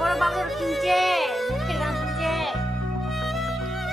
বড় বাবুর কিনছে মুখের গান শুনছে।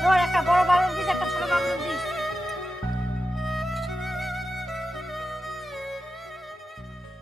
তোর একটা বড় বাবুর দিস একটা ছোট বাবুর দিস।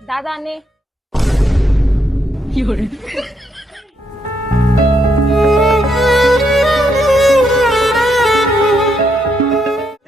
দাদা নে।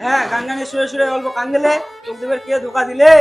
হ্যাঁ গান গানে শুয়ে শুয়ে অল্প কান দিলে কে ধোকা দিলে?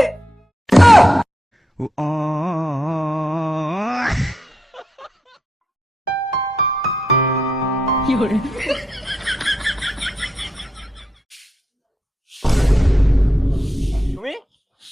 তুমি?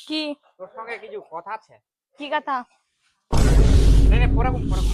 কি? তোর সঙ্গে কিছু কথা আছে? কি কথা? নে নে পড়াবো পড়াবো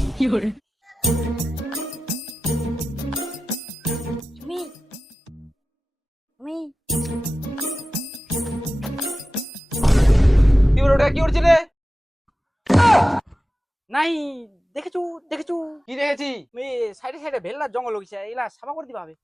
তুমি? তুমি? কি ওটা কি করছিলে? নাই। দেখেছু দেখেছু? কি দেখেছি? আমি সাইডে সাইডে ভেল্লা জঙ্গল লগিছে এলা সাফা করে দিবা হবে।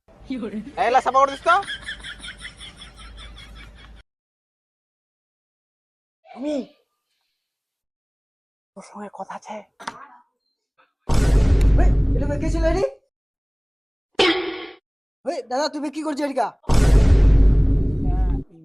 এলা সাফা করে দিস তো। তুমি তোর সঙ্গে কথা আছে। এটা কে ছিল রে দাদা তুমি কি করছ এদিকা?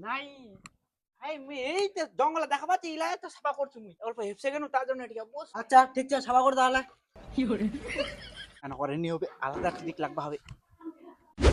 নাই হাই মুই এই তো জঙ্গলে দেখা পাচ্ছি ইলা তো সাফা করছি মুই। অল্প হেপসে গেল তার জন্য এদিকে বস আচ্ছা ঠিক আছে সাবা করে তাহলে। কেন করে নি হবে আলাদা দিক লাগবা হবে।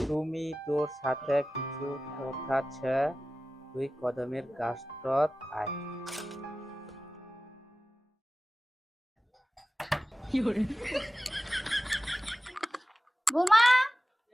তুমি তোর সাথে কিছু কথা আছে তুই কদমের গাছটত আয়। বৌমা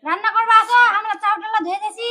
রান্না করবা আসো আমরা চাউল ধুয়ে দিয়েছি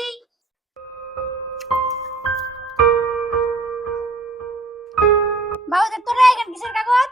কিসের কাগজ?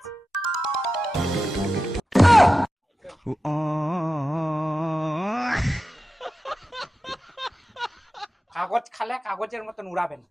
কাগজ খালে কাগজের মতন উড়াবেন।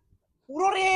পুরো রে!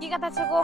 কি কথা আছে গো?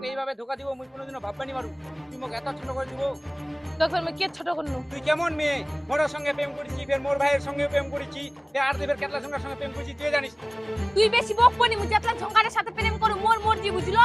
মোক এইভাবে ধোকা দিব মুই কোনোদিনও ভাববানি পারু তুই মোক এত ছোট করে দিব। তোকে আমি কে ছোট করনু তুই কেমন মেয়ে? মোর সঙ্গে প্রেম করেছি ফের মোর ভাইয়ের সঙ্গে প্রেম করেছি ফের আর দেবের কেতলা সঙ্গে সঙ্গে প্রেম করেছি তুই জানিস? তুই বেশি বক পনি মু যেতলা ঝঙ্কারের সাথে প্রেম করু মোর মর্জি বুঝলো?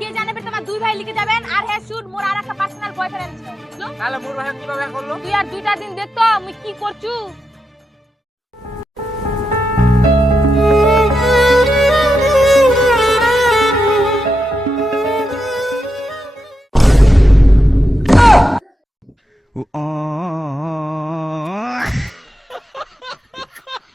কে জানে বে তোমার দুই ভাই লিখে যাবেন আর হ্যাঁ শুন মোর আর একটা পার্সোনাল বয়ফ্রেন্ড বুঝলো? তাহলে মোর ভাই কীভাবে করল? তুই আর দুইটা দিন দেখতো মুই কি করছু?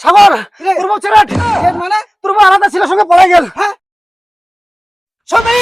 সাগর তোর বউ ছেড়াট মানে তোর আলাদা ছেলের সঙ্গে পড়ে গেল হ্যাঁ? সবই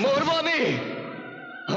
মরবো আমি?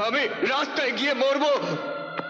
আমি রাস্তায় গিয়ে মরবো।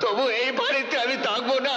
তবু এই বাড়িতে আমি থাকব না।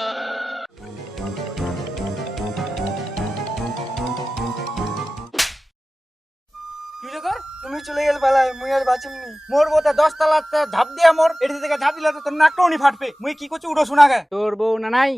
তুমি চলে গেল পালায় মুই আর বাঁচিমনি মোর দশ তলাতে ঝাঁপ দিয়া মোর। এটি থেকে ঝাঁপ দিলে তো তোর ফাটবে। মুই কি করছি শোনা গে তোর বউ না নাই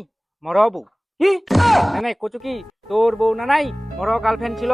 মর বউ কি? নাই নাই কচু কি? তোর বউ না নাই মোর গার্লফ্রেন্ড ছিল।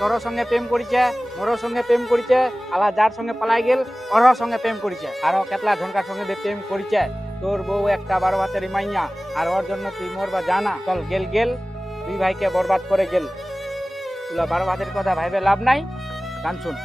তোর সঙ্গে প্রেম করিছে মোর সঙ্গে প্রেম করিছে, আলা যার সঙ্গে পালাই গেল ওর সঙ্গে প্রেম করিছে। আর কেতলা ঝনকার সঙ্গে প্রেম করিছে, তোর বউ একটা বারো হাতের মাইয়া, আর ওর জন্য তুই মরবা জানা, চল গেল গেল, দুই ভাইকে বরবাদ করে গেল। তুলা বারো হাতের কথা ভাইবে লাভ নাই, গান শুন।